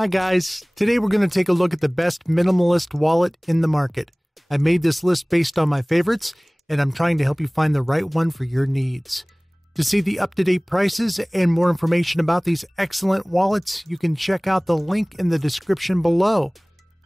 Hi, guys. Today we're going to take a look at the best minimalist wallet in the market. I made this list based on my favorites, and I'm trying to help you find the right one for your needs. To see the up to date prices and more information about these excellent wallets, you can check out the link in the description below.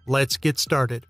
Let's get started.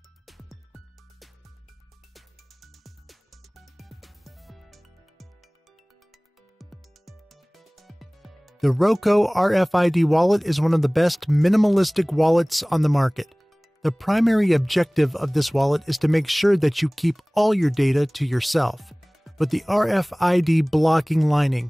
The Roco RFID wallet is one of the best minimalistic wallets on the market. The primary objective of this wallet is to make sure that you keep all your data to yourself. With the RFID blocking lining,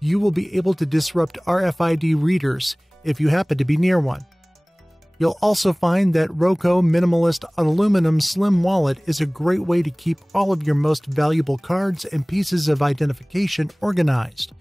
you will be able to disrupt RFID readers if you happen to be near one. You'll also find that Roco Minimalist Aluminum Slim Wallet is a great way to keep all of your most valuable cards and pieces of identification organized.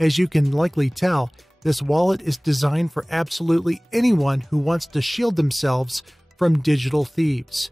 As you can likely tell, this wallet is designed for absolutely anyone who wants to shield themselves from digital thieves.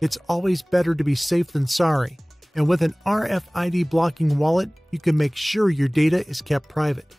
It's always better to be safe than sorry, and with an RFID blocking wallet, you can make sure your data is kept private.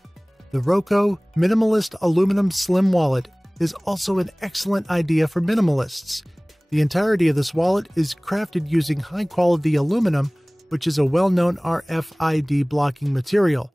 The Roco Minimalist Aluminum Slim Wallet is also an excellent idea for minimalists. The entirety of this wallet is crafted using high quality aluminum, which is a well known RFID blocking material.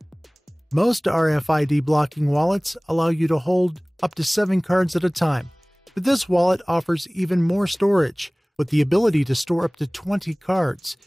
Most RFID blocking wallets allow you to hold up to seven cards at a time, but this wallet offers even more storage, with the ability to store up to 20 cards.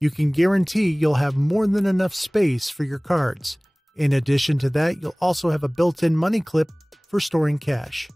You can guarantee you'll have more than enough space for your cards. In addition to that, you'll also have a built in money clip for storing cash.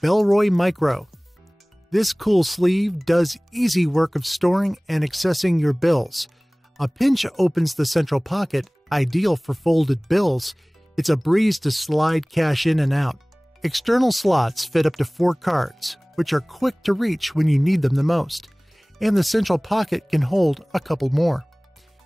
Bellroy Micro this cool sleeve does easy work of storing and accessing your bills. A pinch opens the central pocket, ideal for folded bills. It's a breeze to slide cash in and out. External slots fit up to four cards, which are quick to reach when you need them the most. And the central pocket can hold a couple more.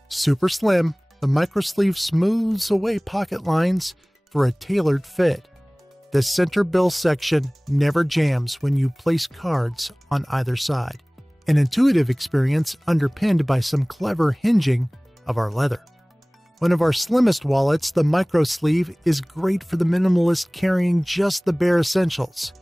Super slim, the micro sleeve smooths away pocket lines for a tailored fit. The center bill section never jams when you place cards on either side. An intuitive experience underpinned by some clever hinging of our leather. One of our slimmest wallets, the micro sleeve, is great for the minimalist carrying just the bare essentials.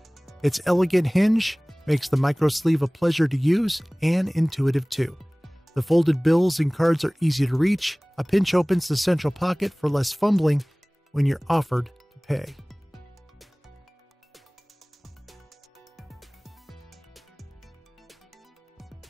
Its elegant hinge makes the micro sleeve a pleasure to use and intuitive too. The folded bills and cards are easy to reach. A pinch opens the central pocket for less fumbling when you're offered to pay.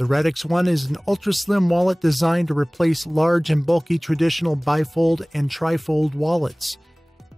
The Radix One is an ultra slim wallet designed to replace large and bulky traditional bifold and trifold wallets.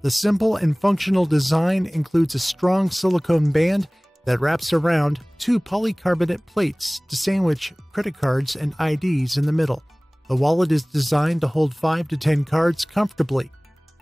The simple and functional design includes a strong silicone band that wraps around two polycarbonate plates to sandwich credit cards and IDs in the middle. The wallet is designed to hold 5 to 10 cards comfortably.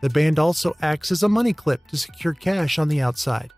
The band also acts as a money clip to secure cash on the outside.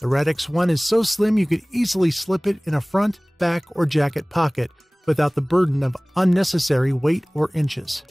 The Radix One is so slim you could easily slip it in a front, back, or jacket pocket without the burden of unnecessary weight or inches.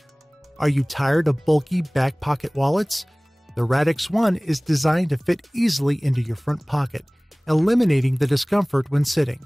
Are you tired of bulky back pocket wallets? The Radix One is designed to fit easily into your front pocket, eliminating the discomfort when sitting.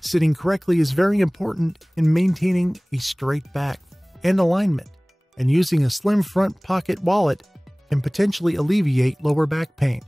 Sitting correctly is very important in maintaining a straight back and alignment, and using a slim front pocket wallet can potentially alleviate lower back pain.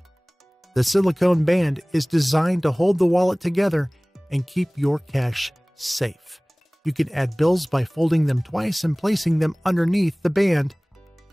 The silicone band is designed to hold the wallet together and keep your cash safe. You can add bills by folding them twice and placing them underneath the band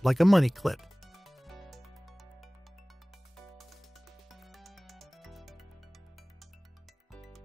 like a money clip.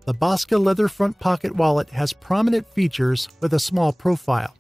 The Bosca leather front pocket wallet has prominent features with a small profile.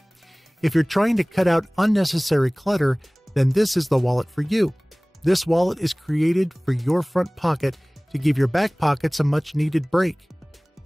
If you're trying to cut out unnecessary clutter, then this is the wallet for you. This wallet is created for your front pocket to give your back pockets a much needed break.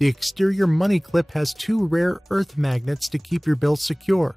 The exterior money clip has two rare earth magnets to keep your bill secure.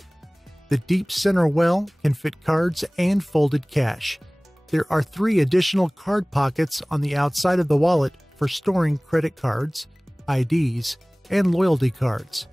The deep center well can fit cards and folded cash. There are three additional card pockets on the outside of the wallet for storing credit cards, IDs, and loyalty cards.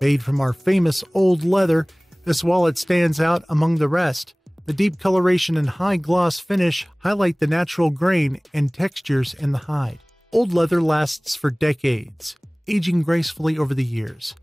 Made from our famous old leather, this wallet stands out among the rest. The deep coloration and high gloss finish highlight the natural grain and textures in the hide. Old leather lasts for decades, aging gracefully over the years.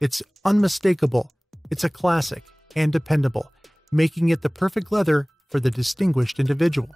It's unmistakable, it's a classic, and dependable. making it the perfect leather for the distinguished individual.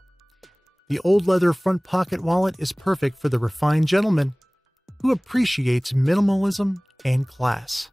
The old leather front pocket wallet is perfect for the refined gentleman who appreciates minimalism and class.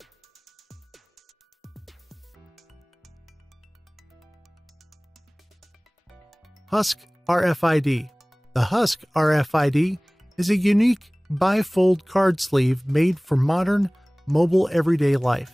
Huskk RFID. The Huskk RFID is a unique bifold card sleeve made for modern, mobile everyday life.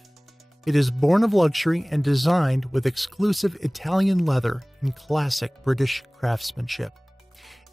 It is born of luxury and designed with exclusive Italian leather and classic British craftsmanship.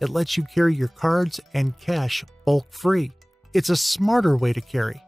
It lets you carry your cards and cash bulk free. It's a smarter way to carry.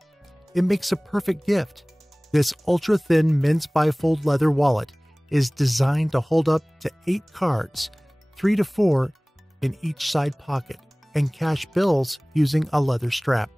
It makes a perfect gift. This ultra thin men's bifold leather wallet is designed to hold up to eight cards, three to four in each side pocket, and cash bills using a leather strap.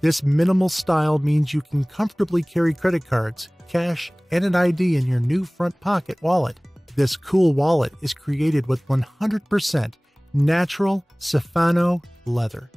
This minimal style means you can comfortably carry credit cards, cash, and an ID in your new front pocket wallet. This cool wallet is created with 100% natural Sifano leather.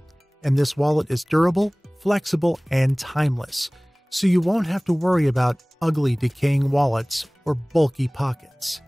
And this wallet is durable, flexible, and timeless, so you won't have to worry about ugly decaying wallets or bulky pockets.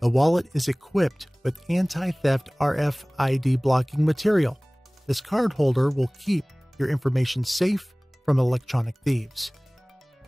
The wallet is equipped with anti theft RFID blocking material. This card holder will keep your information safe from electronic thieves.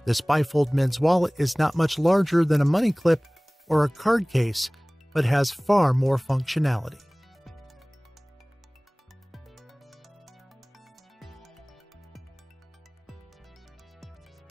This bifold men's wallet is not much larger than a money clip or a card case, but has far more functionality.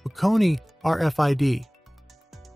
Boconi RFID.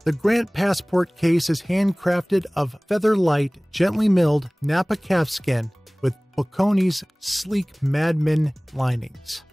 The Grant Passport case is handcrafted of feather light, gently milled Napa calfskin with Boconi's sleek Madman linings.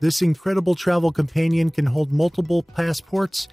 This incredible travel companion can hold multiple passports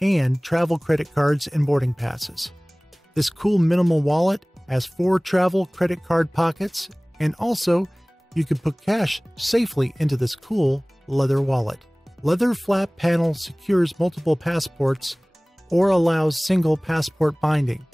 and travel credit cards and boarding passes. This cool minimal wallet has four travel credit card pockets, and also you can put cash safely into this cool leather wallet. Leather flap panel secures multiple passports or allows single passport binding.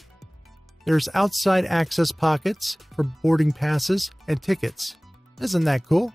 There's outside access pockets for boarding passes and tickets. Isn't that cool?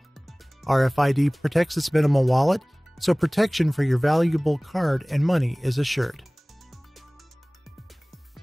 RFID protects its minimal wallet, so protection for your valuable card and money is assured.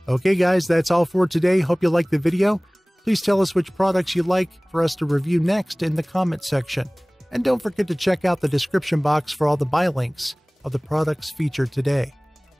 Okay, guys, that's all for today. Hope you liked the video. Please tell us which products you'd like for us to review next in the comment section. And don't forget to check out the description box for all the buy links of the products featured today.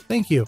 Thank you.